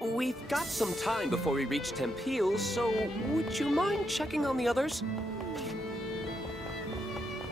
We've got some time before we reach Tempeel, so would you mind checking on the others?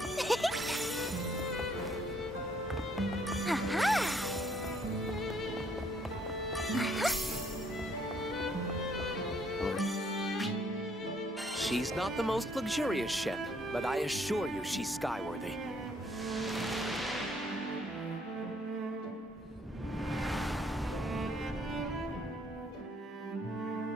She's not the most luxurious ship, but I assure you she's skyworthy.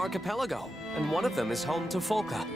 Archipelago, and one of them is home to Folca.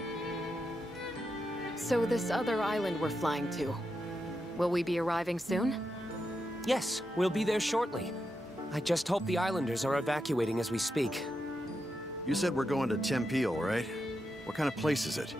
So this other island we're flying to, will we be arriving soon? Yes, we'll be there shortly. I just hope the islanders are evacuating as we speak. You said we're going to Tempeel, right? What kind of place is it?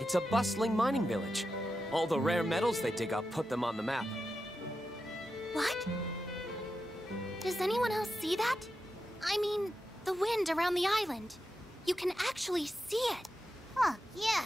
It's a bustling mining village. All the rare metals they dig up put them on the map. What? Does anyone else see that? I mean, the wind around the island. You can actually see it. Huh, yeah.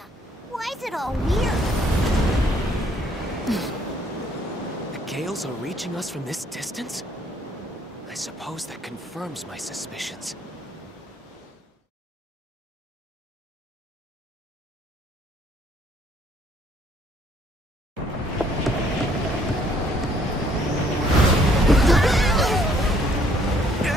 Why is it all weird? The gales are reaching us from this distance? I suppose that confirms my suspicions.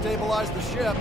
Stabilize the ship.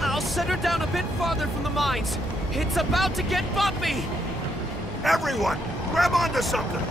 I'll set her down a bit farther from the mines. It's about to get bumpy! Everyone, grab onto something!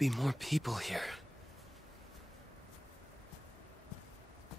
Be more people here.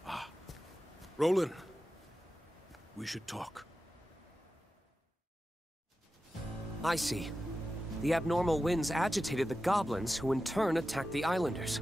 Ah. Rolan, we should talk. I see. The abnormal winds agitated the goblins, who in turn attacked the islanders.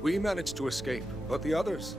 We managed to escape, but the others...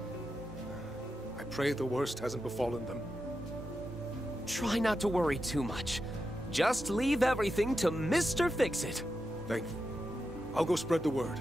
I pray the worst hasn't befallen them. Try not to worry too much. Just leave everything to Mr. Fix-It. Thank you. I'll go spread the word.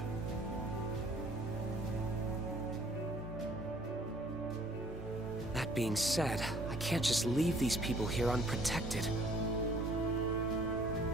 That being said, I can't just leave these people here unprotected.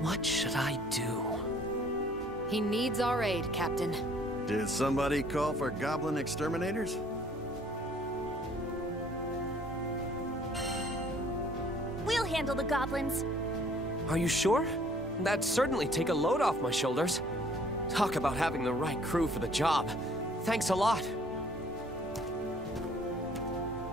What should I do? He needs our aid, Captain. Did somebody call for goblin exterminators? We'll handle the goblins. Are you sure? That'd certainly take a load off my shoulders. Talk about having the right crew for the job. Thanks a lot.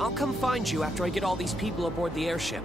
I'll come find you after I get all these people aboard the airship.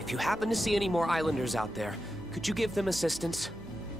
If you happen to see any more islanders out there, could you give them assistance?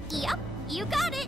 Yep, you got it.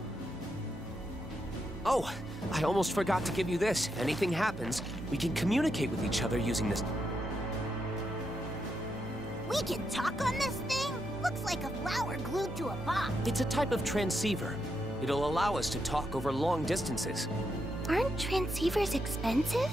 Oh, I almost forgot to give you this. If anything happens, we can communicate with each other using this. We can talk on to a box. It's a type of transceiver. It'll allow us to talk over long distances. Aren't transceivers expensive?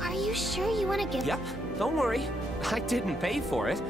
Are you sure you want to give... Yep, don't worry. I didn't pay for it.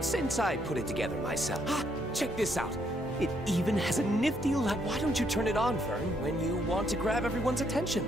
Since I put it together myself. Ah, check this out. It even has a nifty light. Why don't you turn it on, Fern, when you want to grab everyone's attention?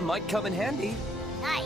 Might come in handy. Nice.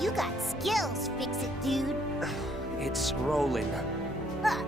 You got skills, fix-it, dude. It's rolling. Huh.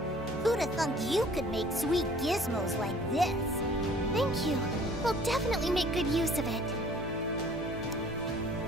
Who'da thunk you could make sweet gizmos like this? Thank you. We'll definitely make good use of it.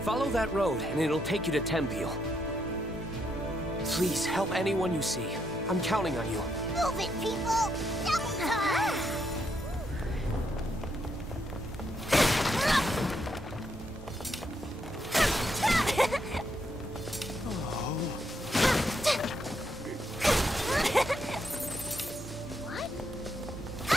Follow that road, and it'll take you to Tempeel. Please help anyone you see. I'm counting on you. Move it, people!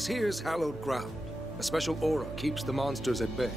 This here's hallowed ground. A special aura keeps the monsters at bay.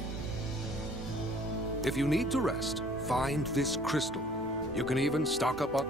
If you need to rest, find this crystal. You can even stock up on...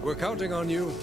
We're counting on you.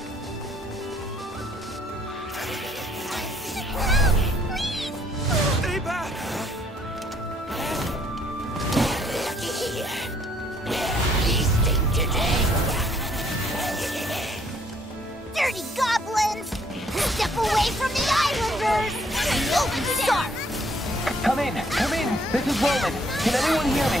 You'll be sorry! Come in, come in. This is Rolan. Can anyone hear me?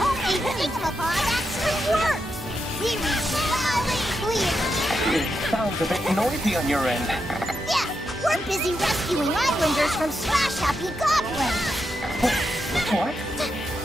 Homemade Enigmapod actually works! We reach loud clear! It sounds a bit noisy on your end. Yeah, we're busy rescuing islanders from Slash Happy Goblins! What?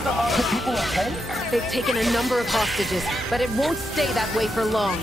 Are the people okay? They've taken a number of hostages, but it won't stay that way for long.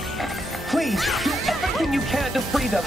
Please, do everything you can to free them.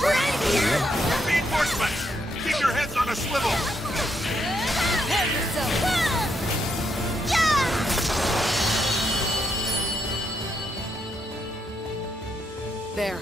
Reinforcements! Keep your heads on a swivel! There.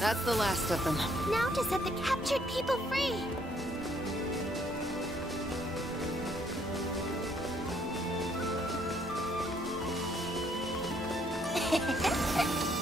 That's the last of them. Now to set the captured people free!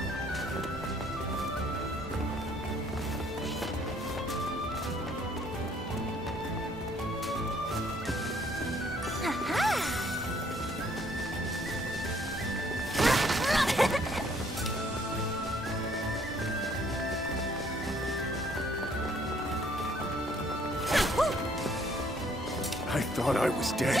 was dead.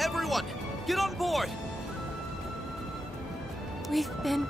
Everyone, get on board! We've been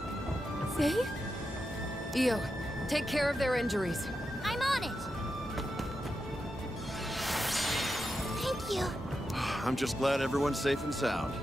safe? Io, take care of their injuries. I'm on it! Thank you. I'm just glad everyone's safe and sound.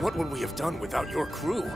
What would we have done without your crew?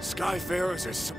Skyfarers are so...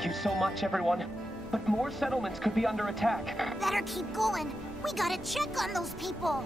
Thank you so much, everyone. But more settlements could be under attack. Better keep going. We gotta check on those people.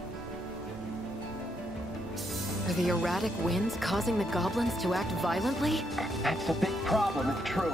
Are the erratic winds causing the goblins to act violently? That's a big problem if true.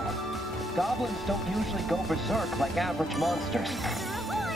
Goblins don't usually go berserk like average monsters. Uh-huh.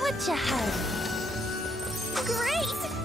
What you hiding? Great!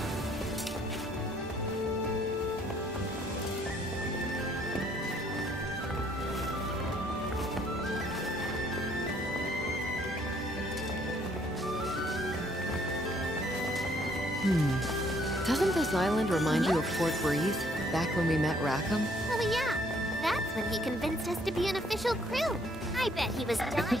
Official crew. I bet he was dying.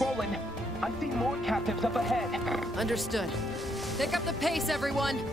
Rolan, I see more captives up ahead. Understood. Pick up the pace, everyone!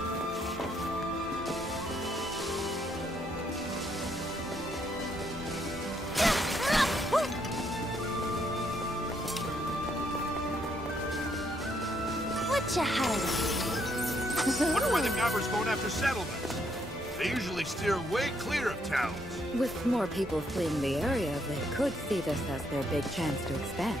More people fleeing the area, they could see this as their big chance to expand.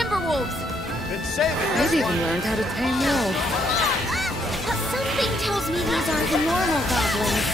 Timberwolves! Been saving They've this even learned how to tame wolves. Something tells me these aren't normal goblins.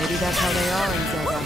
Maybe that's how they are in Zega.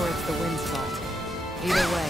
Or it's the wind's fault. Either way,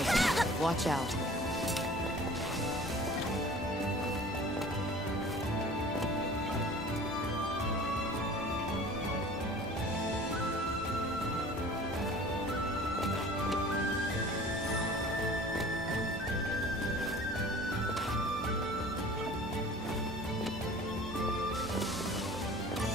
watch out.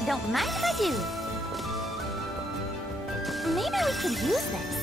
Don't mind if I do. Maybe we could use this.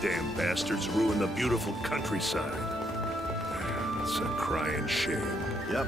Damn bastards ruin the beautiful countryside. It's a crying shame. Yep.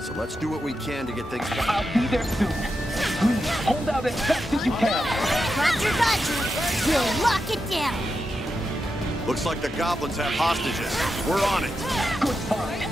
So let's do what we can to get things back. I'll be there soon. Please, hold out as fast as you can. Roger, Roger. We'll lock it down. Looks like the goblins have hostages. We're on it. Good find.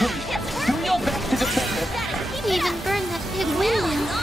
Please, do your best to defend us. He even burned that big windmill.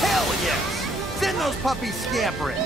Hell yes! Send those puppies scampering.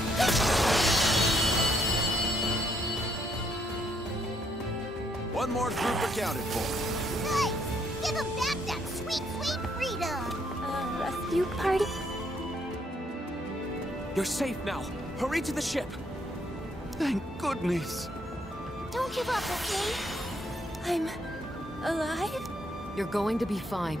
You're going to be fine.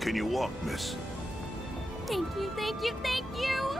Can you walk, miss? Thank you, thank you, thank you!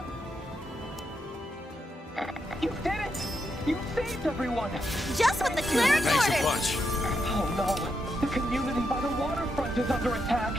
You did it! You saved everyone! Just what the cleric Thanks a ordered! bunch. Oh no! The community by the waterfront is under attack!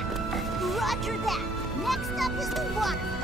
Roger that. Next up is the waterfront.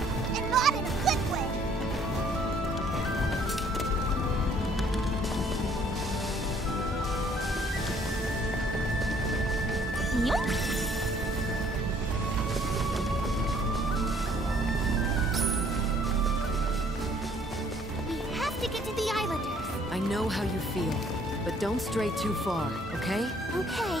Don't stray too far, okay? Okay.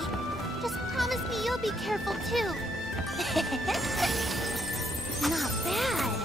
Just promise me you'll be careful too. Not bad.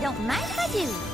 Don't mind if I do.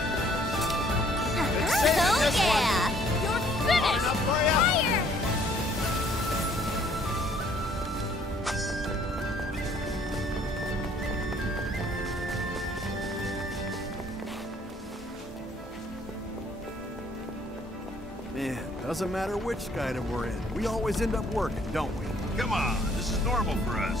Doesn't matter which Skydom we're in. We always end up working, don't we? Come on, this is normal for us.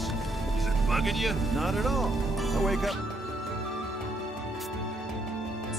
Is it bugging you? Not at all. I wake up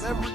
every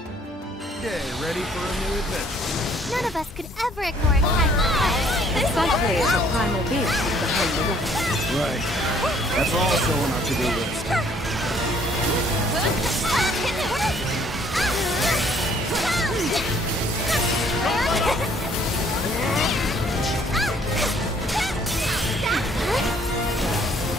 day ready for a new adventure. None of us could ever ignore a cat like us. Is a primal beast behind the wolf. Right. That's also on our to-do list.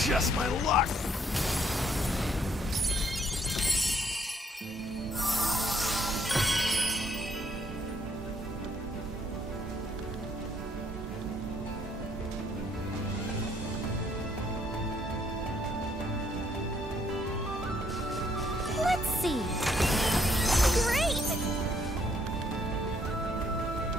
Just my luck.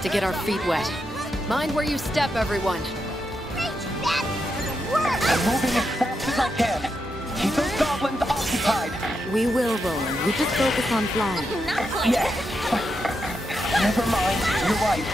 Have to get our feet wet. Mind where you step, everyone. Great! That doesn't work! I'm moving as fast as I can. Keep those goblins occupied. We will, Rolan. We just focus on flying. Not! Yes. Never mind. You're right.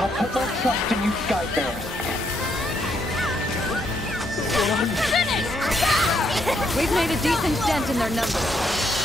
I'll put my trust in you Skyfarers. We've made a decent dent in their numbers.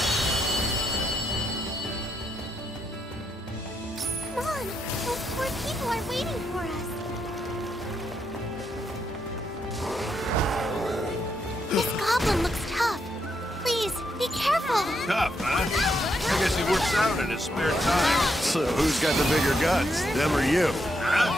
Guess he works out in his spare time. So who's got the bigger guts, them or you? Huh?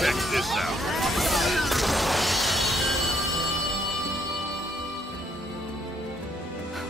Check this out.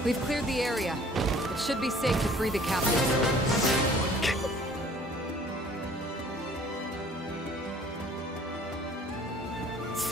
We've cleared the area. It should be safe to free the captives.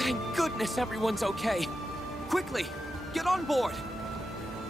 Thank goodness everyone's okay. Quickly, get on board.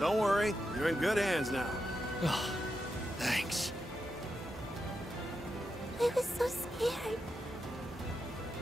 Don't worry, you're in good hands now.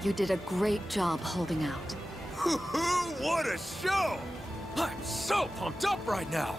You did a great job holding out. what a show! I'm so pumped up right now.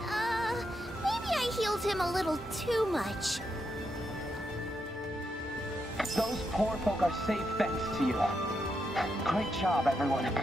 Uh, maybe I healed him a little too much. Those poor folk are safe thanks to you. Great job, everyone.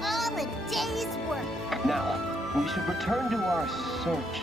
All the day's work. Now, we should return to our search.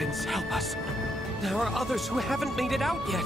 Heavens help us. There are others who haven't made it out yet.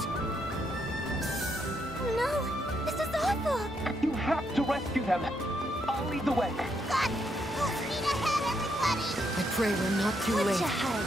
No, this is awful. You have to rescue them. I'll lead the way. God, full speed ahead, everybody. I pray we're not too What late. you hide?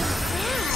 Not bad.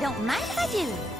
Don't mind if I do.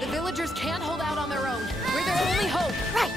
The villagers can't hold out on their own. We're their only hope. Right.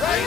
Right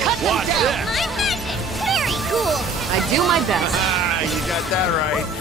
Cut them Watch down. this. My magic! Very cool! I do my best. Ah, you got that right.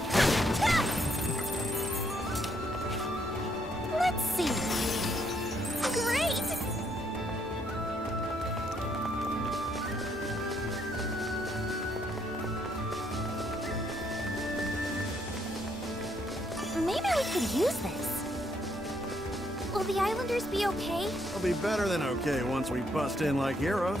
Once we bust in like heroes.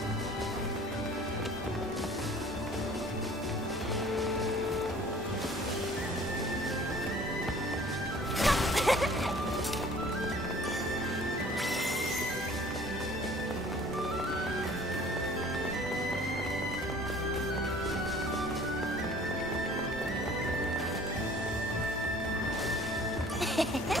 Heads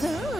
Uh-huh.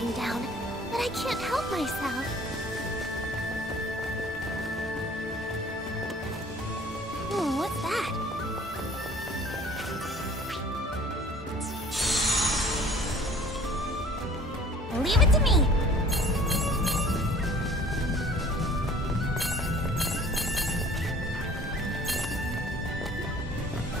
Looking down, but I can't help myself.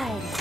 What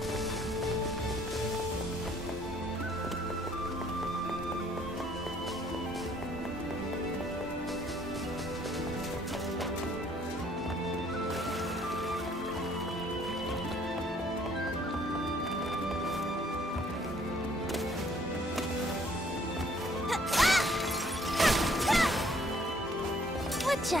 What?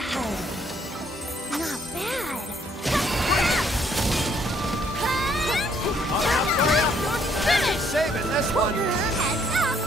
Not bad. Finish! Saving this one. Heads up.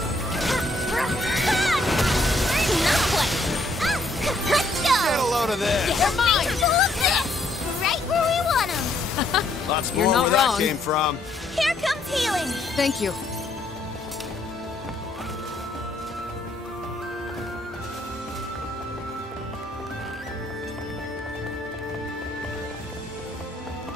Not quite. Let's go. Get a load of this. Get mine. Full of this. Right where we want 'em. Lots You're more not where that came from. Here comes healing. Thank you.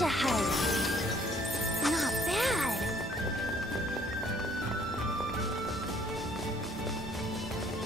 What you? Not bad.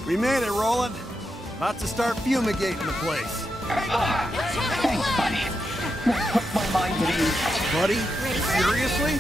We made it, Rolan. About to start fumigating the place. Thanks, buddy. Put my mind at ease. Buddy? Seriously?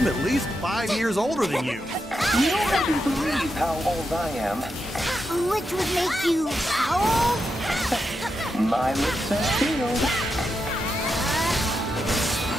I'm at least five years older than you. You don't believe how old I am. Which would make you how old? My lips are sealed.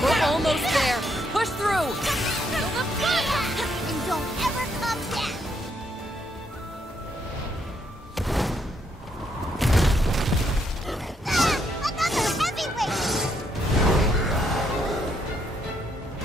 We're almost there. Push through. Feel the fire! And don't ever come back! Ah, Another heavyweight!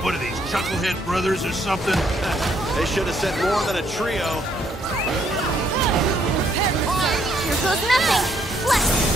What are these, Chucklehead Brothers or something? They should have sent more than a trio. Here goes nothing! Let's...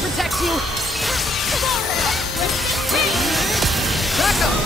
Katalina! I'll protect you.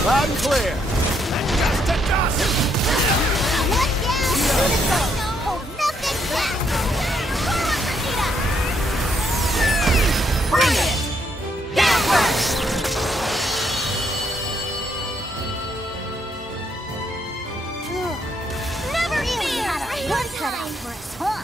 Loud and clear. One down, two to go! Hold nothing back! Forward, Vegeta! Bring it! Downward! Never fear! One cut out for us, huh?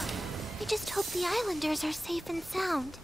I just hope the Islanders are safe and sound.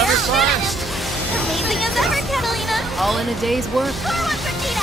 Cut them Each down. other fast. Amazing as ever, Katalina. All in a day's work. Forward, Vegeta.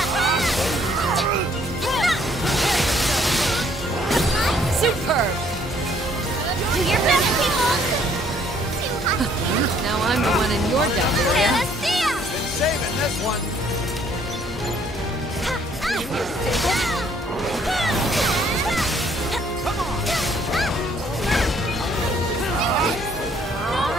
Superb. Do your best, people. Now I'm the one in your down area. Panacea. Saving this one.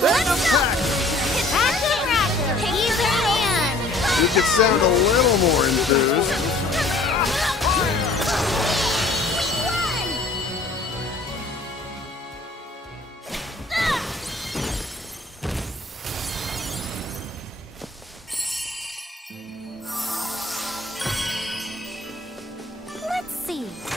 Let's go. pack. It's Action Raptor. Either and. You could sound a little more enthused.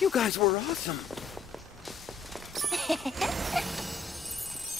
You guys were awesome.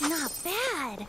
Not bad.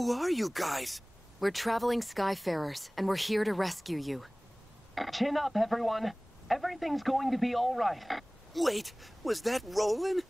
Who are you guys? We're traveling Skyfarers, and we're here to rescue you. Chin up, everyone. Everything's going to be all right. Wait, was that Rolan?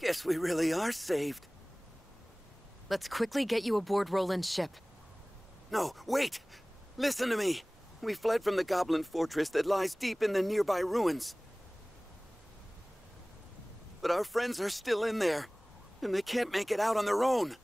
Guess we really are saved. Let's quickly get you aboard Rolan's ship. No, wait! Listen to me! We fled from the Goblin Fortress that lies deep in the nearby ruins. But our friends are still in there, and they can't make it out on their own.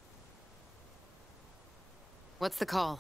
What's the call?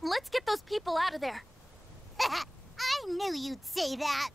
Let's get those people out of there. I knew you'd say that.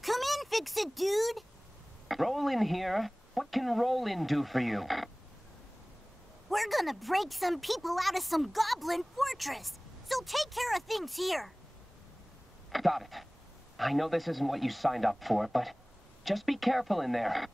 Come in, Fix-It Dude. Rolan here. What can Rolan do for you? We're gonna break some people out of some goblin fortress. So take care of things here. Got it. I know this isn't what you signed up for, but just be careful in there.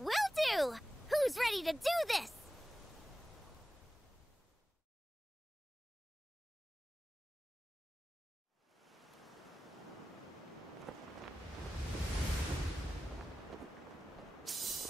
Will do. Who's ready to do this?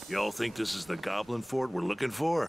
Y'all think this is the Goblin Fort we're looking for?